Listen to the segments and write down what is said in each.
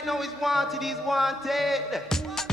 right now he's wanted, he's wanted.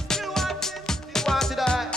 Still wanted, still wanted I.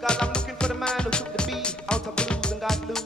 Cause I'm looking for the man who took the B out of blues and got blues.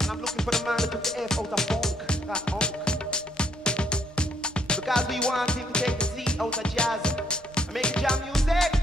And I'm looking for the man who took the F out of funk, got funk. Because we want him to take the Z out of jazz and make Jah music.